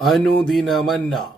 അനുദിനമന്ന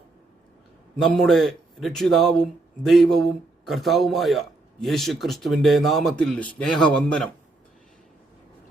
നമ്മുടെ രക്ഷിതാവും ദൈവവും കർത്താവുമായ യേശു ക്രിസ്തുവിന്റെ നാമത്തിൽ സ്നേഹവന്ദനം.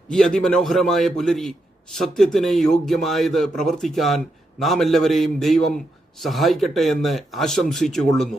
ഈ അതിമനോഹരമായ പുലരി സത്യത്തിന് യോഗ്യമായത് പ്രവർത്തിക്കാൻ നാം എല്ലാവരെയും ദൈവം സഹായിക്കട്ടെ എന്ന് ആശംസിച്ചു കൊള്ളുന്നു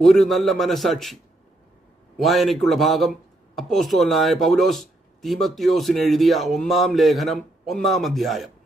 ഒരു നല്ല മനസാക്ഷി. വായനയ്ക്കുള്ള ഭാഗം അപ്പോസ്തോലനായ പൗലോസ് തീമത്തിയോസിന് എഴുതിയ ഒന്നാം ലേഖനം ഒന്നാം അധ്യായം.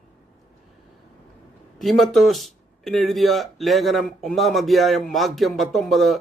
തീമത്തോസിന് എഴുതിയ ലേഖനം ഒന്നാം അധ്യായം വാക്യം പത്തൊമ്പത്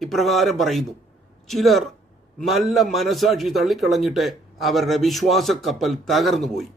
ഇപ്രകാരം പറയുന്നു. ചിലർ നല്ല മനസാക്ഷി തള്ളിക്കളഞ്ഞിട്ട് അവരുടെ വിശ്വാസക്കപ്പൽ തകർന്നുപോയി.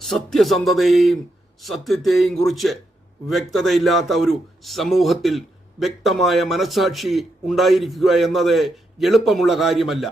സത്യസന്ധതയെയും സത്യത്തെയും കുറിച്ച് വ്യക്തതയില്ലാത്ത ഒരു സമൂഹത്തിൽ വ്യക്തമായ മനസാക്ഷി ഉണ്ടായിരിക്കുക എന്നത് എളുപ്പമുള്ള കാര്യമല്ല.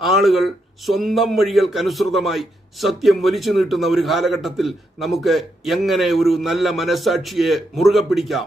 ആളുകൾ സ്വന്തം വഴികൾക്കനുസൃതമായി സത്യം വലിച്ചു നീട്ടുന്ന ഒരു കാലഘട്ടത്തിൽ നമുക്ക് എങ്ങനെ ഒരു നല്ല മനസാക്ഷിയെ മുറുകെ പിടിക്കാം?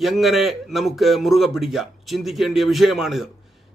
എങ്ങനെ നമുക്ക് മുറുകെ പിടിക്കാം? ചിന്തിക്കേണ്ട വിഷയമാണിത്.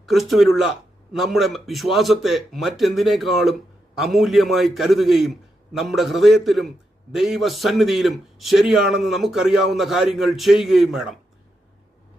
ക്രിസ്തുവിലുള്ള നമ്മുടെ വിശ്വാസത്തെ മറ്റെന്തിനേക്കാളും അമൂല്യമായി കരുതുകയും നമ്മുടെ ഹൃദയത്തിലും ദൈവസന്നിധിയിലും ശരിയാണെന്ന് നമുക്കറിയാവുന്ന കാര്യങ്ങൾ ചെയ്യുകയും വേണം.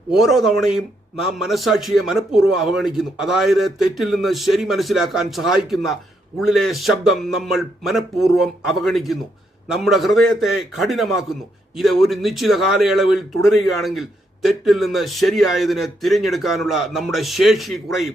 ഓരോ തവണയും നാം മനസാക്ഷിയെ മനഃപൂർവം അവഗണിക്കുന്നു. അതായത് തെറ്റിൽ നിന്ന് ശരി മനസ്സിലാക്കാൻ സഹായിക്കുന്ന ഉള്ളിലെ ശബ്ദം നമ്മൾ മനഃപൂർവം അവഗണിക്കുന്നു. നമ്മുടെ ഹൃദയത്തെ കഠിനമാക്കുന്നു. ഇത് ഒരു നിശ്ചിത കാലയളവിൽ തുടരുകയാണെങ്കിൽ തെറ്റിൽ നിന്ന് ശരിയായതിനെ തിരഞ്ഞെടുക്കാനുള്ള നമ്മുടെ ശേഷി കുറയും.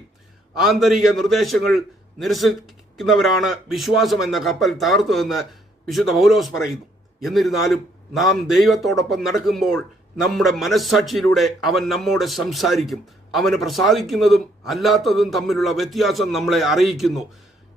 ആന്തരിക നിർദ്ദേശങ്ങൾ നിരസിക്കുന്നവരാണ് വിശ്വാസം എന്ന കപ്പൽ തകർത്തതെന്ന് വിശുദ്ധ പൗലോസ് പറയുന്നു. എന്നിരുന്നാലും നാം ദൈവത്തോടൊപ്പം നടക്കുമ്പോൾ നമ്മുടെ മനസ്സാക്ഷിയിലൂടെ അവൻ നമ്മോട് സംസാരിക്കും. അവന് പ്രസാദിക്കുന്നതും അല്ലാത്തതും തമ്മിലുള്ള വ്യത്യാസം നമ്മളെ അറിയിക്കുന്നു.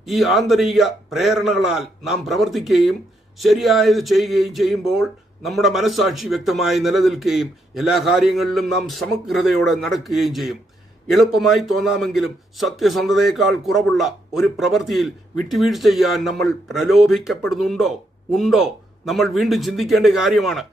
ഈ ആന്തരിക പ്രേരണകളാൽ നാം പ്രവർത്തിക്കുകയും ശരിയായത് ചെയ്യുകയും ചെയ്യുമ്പോൾ നമ്മുടെ മനസ്സാക്ഷി വ്യക്തമായി നിലനിൽക്കുകയും എല്ലാ കാര്യങ്ങളിലും നാം സമഗ്രതയോടെ നടക്കുകയും ചെയ്യും. എളുപ്പമായി തോന്നാമെങ്കിലും സത്യസന്ധതയേക്കാൾ കുറവുള്ള ഒരു പ്രവൃത്തിയിൽ വിട്ടുവീഴ്ച ചെയ്യാൻ നമ്മൾ പ്രലോഭിക്കപ്പെടുന്നുണ്ടോ? ഉണ്ടോ? നമ്മൾ വീണ്ടും ചിന്തിക്കേണ്ട കാര്യമാണ്.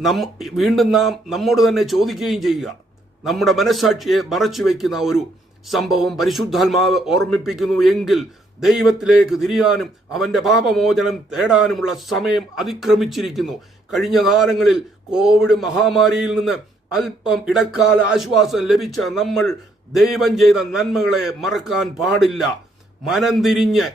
നമ്മ വീണ്ടും നാം നമ്മോട് തന്നെ ചോദിക്കുകയും ചെയ്യുക നമ്മുടെ മനസ്സാക്ഷിയെ മറച്ചു വയ്ക്കുന്ന ഒരു സംഭവം പരിശുദ്ധാത്മാവ് ഓർമ്മിപ്പിക്കുന്നു എങ്കിൽ ദൈവത്തിലേക്ക് തിരിയാനും അവന്റെ പാപമോചനം തേടാനുമുള്ള സമയം അതിക്രമിച്ചിരിക്കുന്നു. കഴിഞ്ഞ കാലങ്ങളിൽ കോവിഡ് മഹാമാരിയിൽ നിന്ന് അല്പം ഇടക്കാല ആശ്വാസം ലഭിച്ച നമ്മൾ ദൈവം ചെയ്ത നന്മകളെ മറക്കാൻ പാടില്ല. മനം തിരിഞ്ഞ്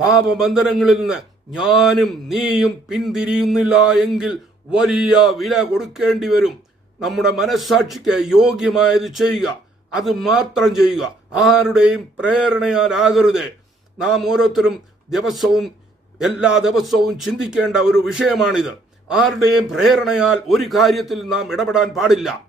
പാപബന്ധനങ്ങളിൽ നിന്ന് ഞാനും നീയും പിന്തിരിയുന്നില്ല എങ്കിൽ വലിയ വില കൊടുക്കേണ്ടി വരും. നമ്മുടെ മനസ്സാക്ഷിക്ക് യോഗ്യമായത് ചെയ്യുക. അത് മാത്രം ചെയ്യുക. ആരുടെയും പ്രേരണയാലാകരുത്. നാം ഓരോരുത്തരും ദിവസവും എല്ലാ ദിവസവും ചിന്തിക്കേണ്ട ഒരു വിഷയമാണിത്. ആരുടെയും പ്രേരണയാൽ ഒരു കാര്യത്തിൽ നാം ഇടപെടാൻ പാടില്ല.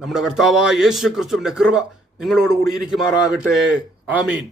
നമ്മുടെ കർത്താവായ യേശു ക്രിസ്തുവിന്റെ കൃപ നിങ്ങളോടുകൂടി ഇരിക്കുമാറാകട്ടെ. ആമീൻ.